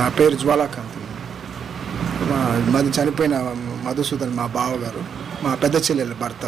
నా పేరు జ్వాలాకాంత్ మా మాది చనిపోయిన మధుసూదన్ మా బావగారు మా పెద్ద చెల్లెలు భర్త.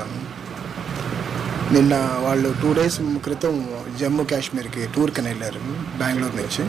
నిన్న వాళ్ళు టూ డేస్ క్రితం జమ్మూ కాశ్మీర్కి టూర్కి వెళ్ళారు బెంగళూరు నుంచి.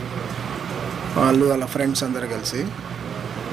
వాళ్ళు వాళ్ళ ఫ్రెండ్స్ అందరు కలిసి.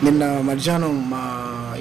నిన్న మధ్యాహ్నం మా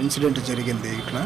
ఇన్సిడెంట్ జరిగింది ఇట్లా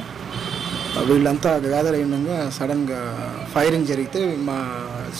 వీళ్ళంతా గ్యాదర్ అయినాక సడన్గా ఫైరింగ్ జరిగితే మా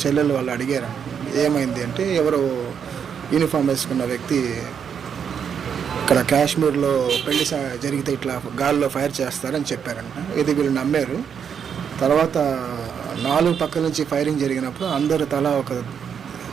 చెల్లెలు వాళ్ళు అడిగారు ఏమైంది అంటే ఎవరో యూనిఫామ్ వేసుకున్న వ్యక్తి ఇక్కడ కాశ్మీర్లో పెళ్ళి జరిగితే ఇట్లా గాల్లో ఫైర్ చేస్తారని చెప్పారంట. ఇది వీళ్ళు నమ్మారు. తర్వాత నాలుగు పక్కల నుంచి ఫైరింగ్ జరిగినప్పుడు అందరూ తలా ఒక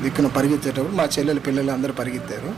దిక్కున పరిగెత్తేటప్పుడు మా చెల్లెలు పిల్లలు అందరూ పరిగెత్తారు.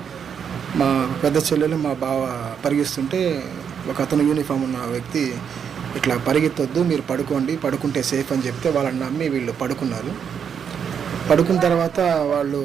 మా పెద్ద చెల్లెలు మా బావ పరిగెస్తుంటే ఒక అతను యూనిఫామ్ ఉన్న వ్యక్తి ఇట్లా పరిగెత్తొద్దు మీరు పడుకోండి పడుకుంటే సేఫ్ అని చెప్తే వాళ్ళని నమ్మి వీళ్ళు పడుకున్నారు. పడుకున్న తర్వాత వాళ్ళు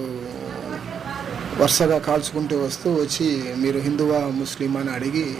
వరుసగా కాల్చుకుంటూ వస్తూ వచ్చి మీరు హిందువా ముస్లిం అని అడిగి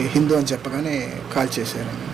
హిందూ అని చెప్పగానే కాల్ చేశారు.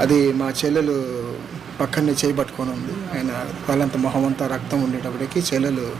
అది మా చెల్లెలు పక్కనే చేయి పట్టుకొని ఉంది. ఆయన వాళ్ళంత మొహం అంతా రక్తం ఉండేటప్పటికి చెల్లెలు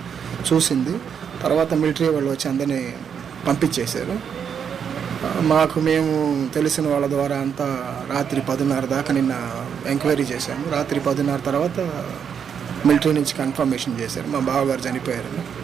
చూసింది. తర్వాత మిలిటరీ వాళ్ళు వచ్చి అందరినీ పంపించేశారు. మాకు మేము తెలిసిన వాళ్ళ ద్వారా అంతా రాత్రి పదిన్నర దాకా నిన్న ఎంక్వైరీ చేశాము. రాత్రి పదిన్నర తర్వాత మిలిటరీ నుంచి కన్ఫర్మేషన్ చేశారు. మా బావగారు చనిపోయారు.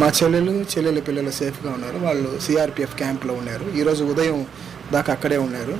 మా చెల్లెలు చెల్లెలు పిల్లలు సేఫ్గా ఉన్నారు. వాళ్ళు సిఆర్పిఎఫ్ క్యాంప్లో ఉన్నారు. ఈరోజు ఉదయం దాకా అక్కడే ఉన్నారు.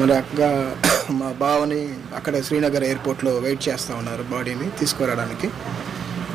మరి అక్క మా బావని అక్కడ శ్రీనగర్ ఎయిర్పోర్ట్లో వెయిట్ చేస్తూ ఉన్నారు బాడీని తీసుకురావడానికి.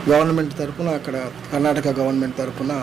గవర్నమెంట్ తరఫున అక్కడ కర్ణాటక గవర్నమెంట్ తరఫున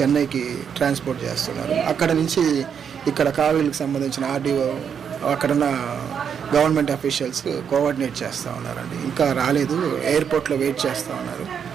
చెన్నైకి ట్రాన్స్పోర్ట్ చేస్తున్నారు. అక్కడ నుంచి ఇక్కడ కావేలకు సంబంధించిన ఆర్డీఓ అక్కడున్న గవర్నమెంట్ అఫీషియల్స్ కోఆర్డినేట్ చేస్తూ ఉన్నారండి. ఇంకా రాలేదు. ఎయిర్పోర్ట్లో వెయిట్ చేస్తూ ఉన్నారు.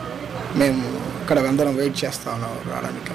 మేము అక్కడ అందరం వెయిట్ చేస్తా ఉన్నాం రావడానికి.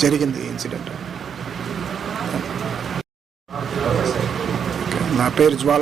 జరిగింది ఇన్సిడెంట్. నా పేరు జ్వాల